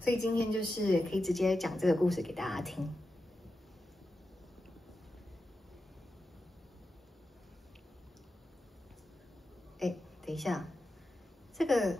所以今天就是可以直接讲这个故事给大家听。哎，等一下，这个，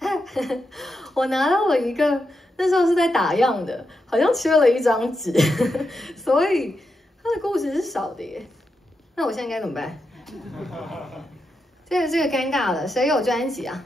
我拿到了一个，那时候是在打样的，好像缺了一张纸，所以他的故事是少的耶。那我现在该怎么办？这个这个尴尬了，谁有专辑啊？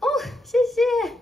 哦，谢谢。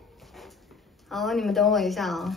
好，你们等我一下啊。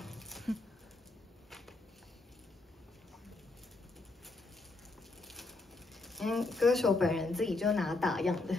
嗯，歌手本人自己就拿打样的，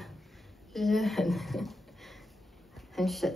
就是很 很省。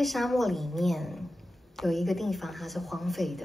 在沙漠里面有一个地方，它是荒废的，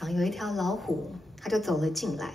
然后有一条老虎，它就走了进来。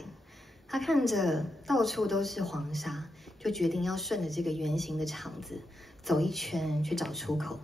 它看着到处都是黄沙，就决定要顺着这个圆形的场子走一圈去找出口。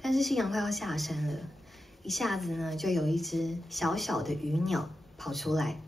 但是夕阳快要下山了，一下子呢，就有一只小小的鱼鸟跑出来，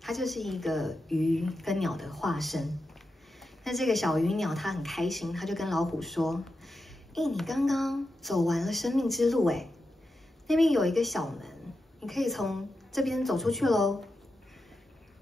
它就是一个鱼跟鸟的化身。那这个小鱼鸟它很开心，它就跟老虎说。哎，你刚刚走完了生命之路，哎，那边有一个小门，你可以从这边走出去喽。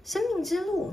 生命之路，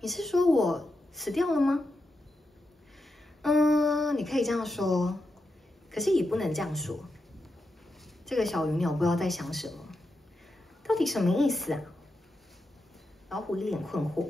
你是说我死掉了吗？嗯，你可以这样说，可是也不能这样说。这个小鱼鸟不知道在想什么，到底什么意思啊？老虎一脸困惑，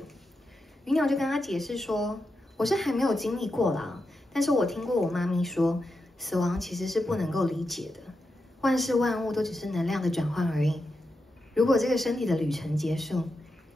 鱼鸟就跟他解释说：“我是还没有经历过啦。”但是我听过我妈咪说，死亡其实是不能够理解的，万事万物都只是能量的转换而已。如果这个身体的旅程结束，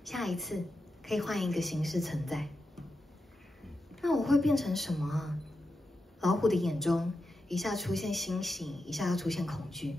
下一次可以换一个形式存在，那我会变成什么啊？老虎的眼中一下出现欣喜，一下又出现恐惧。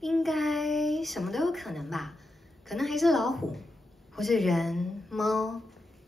应该什么都有可能吧？可能还是老虎，或是人、猫、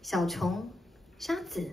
小虫、沙子。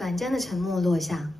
短暂的沉默落下，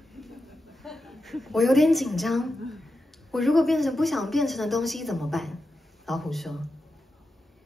我有点紧张。我如果变成不想变成的东西怎么办？老虎说。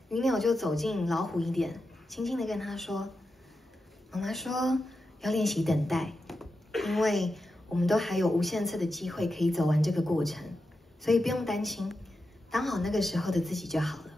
鱼鸟就走近老虎一点，轻轻的跟他说：“妈妈说要练习等待，因为我们都还有无限次的机会可以走完这个过程，所以不用担心，当好那个时候的自己就好了。”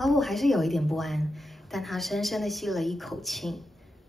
老虎还是有一点不安。但他深深的吸了一口气，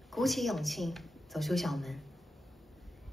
鼓起勇气走出小门。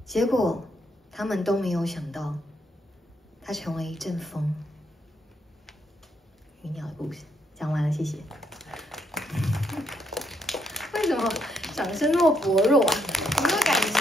结果，他们都没有想到，他成为一阵风。鱼鸟的故事讲完了，谢谢。为什么掌声那么薄弱？有没有感觉？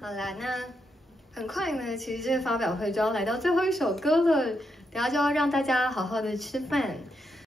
好啦，那很快呢，其实这个发表会就要来到最后一首歌了。然后就要让大家好好的吃饭。